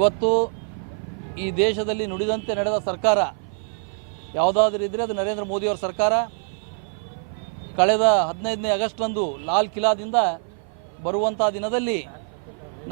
ಇವತ್ತು ಈ ದೇಶದಲ್ಲಿ ನುಡಿದಂತೆ ನಡೆದ ಸರ್ಕಾರ ಯಾವುದಾದ್ರೂ ಇದ್ದರೆ ಅದು ನರೇಂದ್ರ ಮೋದಿಯವರ ಸರ್ಕಾರ. ಕಳೆದ ಹದಿನೈದನೇ ಆಗಸ್ಟ್ರಂದು ಲಾಲ್ ಕಿಲಾದಿಂದ ಬರುವಂಥ ದಿನದಲ್ಲಿ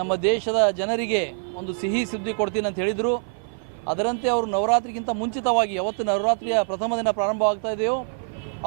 ನಮ್ಮ ದೇಶದ ಜನರಿಗೆ ಒಂದು ಸಿಹಿ ಸುದ್ದಿ ಕೊಡ್ತೀನಿ ಅಂತ ಹೇಳಿದರು. ಅದರಂತೆ ಅವರು ನವರಾತ್ರಿಗಿಂತ ಮುಂಚಿತವಾಗಿ ಯಾವತ್ತು ನವರಾತ್ರಿಯ ಪ್ರಥಮ ದಿನ ಪ್ರಾರಂಭವಾಗ್ತಾ ಇದೆಯೋ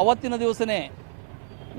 ಅವತ್ತಿನ ದಿವಸನೇ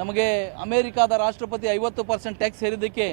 ನಮಗೆ ಅಮೇರಿಕಾದ ರಾಷ್ಟ್ರಪತಿ ಐವತ್ತು ಪರ್ಸೆಂಟ್ ಟ್ಯಾಕ್ಸ್ ಹೇರಿದ್ದಕ್ಕೆ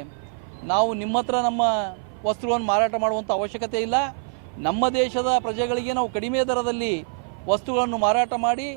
ನಾವು ನಿಮ್ಮ ಹತ್ರ ನಮ್ಮ ವಸ್ತುಗಳನ್ನು ಮಾರಾಟ ಮಾಡುವಂಥ ಅವಶ್ಯಕತೆ ಇಲ್ಲ. ನಮ್ಮ ದೇಶದ ಪ್ರಜೆಗಳಿಗೆ ನಾವು ಕಡಿಮೆ ದರದಲ್ಲಿ ವಸ್ತುಗಳನ್ನು ಮಾರಾಟ ಮಾಡಿ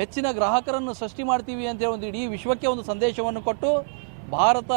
ಹೆಚ್ಚಿನ ಗ್ರಾಹಕರನ್ನು ಸೃಷ್ಟಿ ಮಾಡ್ತೀವಿ ಅಂತೇಳಿ ಒಂದು ಇಡೀ ವಿಶ್ವಕ್ಕೆ ಒಂದು ಸಂದೇಶವನ್ನು ಕೊಟ್ಟು ಭಾರತ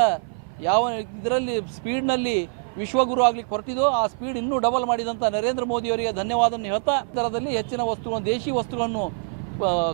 ಯಾವ ಇದರಲ್ಲಿ ಸ್ಪೀಡ್ನಲ್ಲಿ ವಿಶ್ವಗುರು ಆಗ್ಲಿಕ್ಕೆ ಹೊರಟಿದೋ ಆ ಸ್ಪೀಡ್ ಇನ್ನೂ ಡಬಲ್ ಮಾಡಿದಂಥ ನರೇಂದ್ರ ಮೋದಿಯವರಿಗೆ ಧನ್ಯವಾದವನ್ನು ಹೇಳ್ತಾ, ದರದಲ್ಲಿ ಹೆಚ್ಚಿನ ವಸ್ತುಗಳನ್ನು, ದೇಶಿ ವಸ್ತುಗಳನ್ನು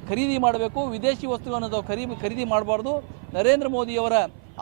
ಖರೀದಿ ಮಾಡಬೇಕು, ವಿದೇಶಿ ವಸ್ತುಗಳನ್ನು ಖರೀದಿ ಖರೀದಿ ಮಾಡಬಾರ್ದು. ನರೇಂದ್ರ ಮೋದಿಯವರ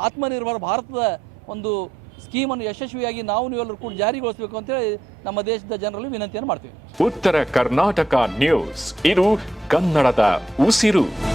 ಆತ್ಮನಿರ್ಭರ ಭಾರತದ ಒಂದು ಸ್ಕೀಮನ್ನು ಯಶಸ್ವಿಯಾಗಿ ನಾವು ನೀವೆಲ್ಲರೂ ಕೂಡ ಜಾರಿಗೊಳಿಸಬೇಕು ಅಂತೇಳಿ ನಮ್ಮ ದೇಶದ ಜನರಲ್ಲಿ ವಿನಂತಿಯನ್ನು ಮಾಡ್ತೀವಿ. ಉತ್ತರ ಕರ್ನಾಟಕ ನ್ಯೂಸ್. ಇದು ಕನ್ನಡದ ಉಸಿರು.